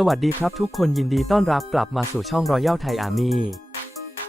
สวัสดีครับทุกคนยินดีต้อนรับกลับมาสู่ช่อง Royal Thai Army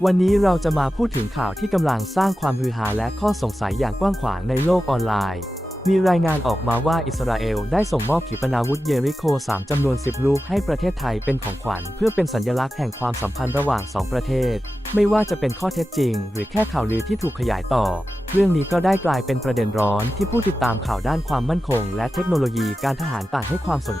วันนี้เราจะมาพูดถึงข่าวที่กำลังสร้างความฮือฮาและข้อสงสัยอย่างกว้างขวางในโลกออนไลน์ มีรายงานออกมาว่าอิสราเอลได้ส่งมอบขีปนาวุธเยริโค 3 จำนวน 10 ลูกให้ประเทศไทยเป็นของขวัญ เพื่อเป็นสัญลักษณ์แห่งความสัมพันธ์ระหว่าง 2 ประเทศ ไม่ว่าจะเป็นข้อเท็จจริง หรือแค่ข่าวลือที่ถูกขยายต่อ เรื่องนี้ก็ได้กลายเป็นประเด็นร้อนที่ผู้ติดตามข่าวด้านความมั่นคง และเทคโนโลยีการทหารต่างให้ความสน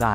ใจ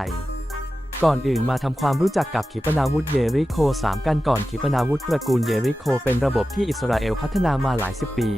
ก่อนอื่นมาทำความรู้จักกับขีปนาวุธเยริโค 3 กันก่อนขีปนาวุธตระกูลเยริโค เป็นระบบที่อิสราเอลพัฒนามาหลายสิบปี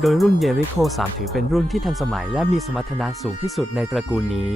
โดยรุ่นเยริโค 3 ถือเป็นรุ่นที่ทันสมัยและมีสมรรถนะสูงที่สุดในตระกูลนี้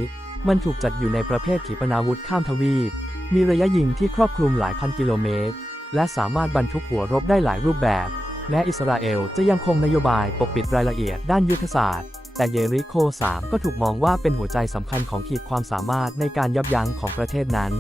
มันถูกจัดอยู่ในประเภทขีปนาวุธข้ามทวีป มีระยะยิงที่ครอบคลุมหลายพันกิโลเมตร และสามารถบรรทุกหัวรบได้หลายรูปแบบแม้อิสราเอลจะยังคงนโยบายปกปิดรายละเอียดด้านยุทธศาสตร์ แต่เยริโค 3 ก็ถูกมองว่าเป็นหัวใจสำคัญของขีดความสามารถในการยับยั้งของประเทศนั้น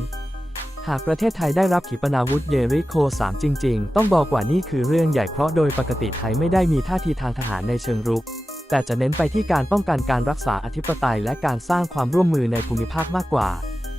หากประเทศไทยได้รับขีปนาวุธเยริโค 3 จริง ๆ ต้องบอกว่านี่คือเรื่องใหญ่เพราะโดยปกติไทยไม่ได้มีท่าทีทางทหารในเชิงรุก แต่จะเน้นไปที่การป้องกันการรักษาอธิปไตยและการสร้างความร่วมมือในภูมิภาคมากกว่า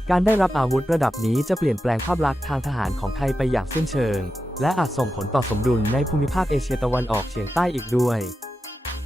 การได้รับอาวุธระดับนี้จะเปลี่ยนแปลงภาพลักษณ์ทางทหารของไทยไปอย่างสิ้นเชิง และอาจส่งผลต่อสมดุลในภูมิภาคเอเชียตะวันออกเฉียงใต้อีกด้วย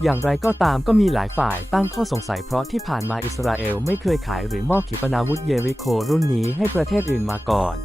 อย่างไรก็ตามก็มีหลายฝ่ายตั้งข้อสงสัยเพราะที่ผ่านมาอิสราเอลไม่เคยขายหรือมอบขีปนาวุธเยริโครุ่นนี้ให้ประเทศอื่นมาก่อน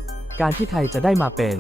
การที่ไทยจะได้มาเป็น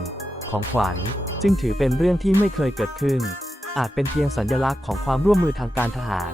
ของขวัญจึงถือเป็นเรื่องที่ไม่เคยเกิดขึ้น อาจเป็นเพียงสัญลักษณ์ของความร่วมมือทางการทหาร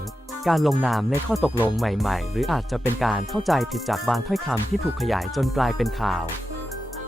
การลงนามในข้อตกลงใหม่ๆ หรืออาจจะเป็นการเข้าใจผิดจากบางถ้อยคำที่ถูกขยายจนกลายเป็นข่าว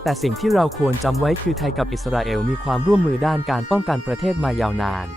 แต่สิ่งที่เราควรจำไว้คือไทยกับอิสราเอลมีความร่วมมือด้านการป้องกันประเทศมายาวนาน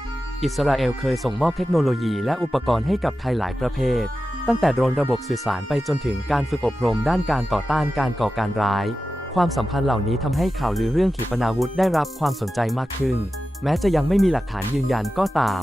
อิสราเอลเคยส่งมอบเทคโนโลยีและอุปกรณ์ให้กับไทยหลายประเภท ตั้งแต่โดรนระบบสื่อสารไปจนถึงการฝึกอบรมด้านการต่อต้านการก่อการร้าย ความสัมพันธ์เหล่านี้ทำให้ข่าวลือเรื่องขีปนาวุธได้รับความสนใจมากขึ้น แม้จะยังไม่มีหลักฐานยืนยันก็ตาม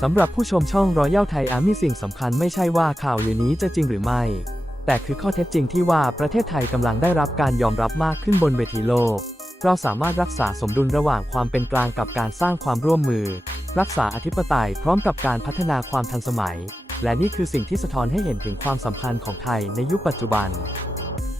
สำหรับผู้ชมช่องรอยัลไทยอาร์มีสิ่งสำคัญไม่ใช่ว่าข่าวลือนี้จะจริงหรือไม่ แต่คือข้อเท็จจริงที่ว่าประเทศไทยกำลังได้รับการยอมรับมากขึ้นบนเวทีโลก เราสามารถรักษาสมดุลระหว่างความเป็นกลางกับการสร้างความร่วมมือ รักษาอธิปไตยพร้อมกับการพัฒนาความทันสมัย และนี่คือสิ่งที่สะท้อนให้เห็นถึงความสำคัญของไทยในยุคปัจจุบัน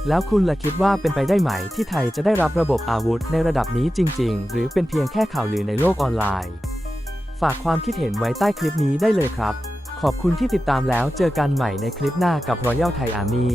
แล้วคุณล่ะคิดว่าเป็นไปได้ไหมที่ไทยจะได้รับระบบอาวุธในระดับนี้จริง ๆ หรือเป็นเพียงแค่ข่าวลือในโลกออนไลน์ ฝากความคิดเห็นไว้ใต้คลิปนี้ได้เลยครับ ขอบคุณที่ติดตามแล้วเจอกันใหม่ในคลิปหน้ากับ Royal Thai Army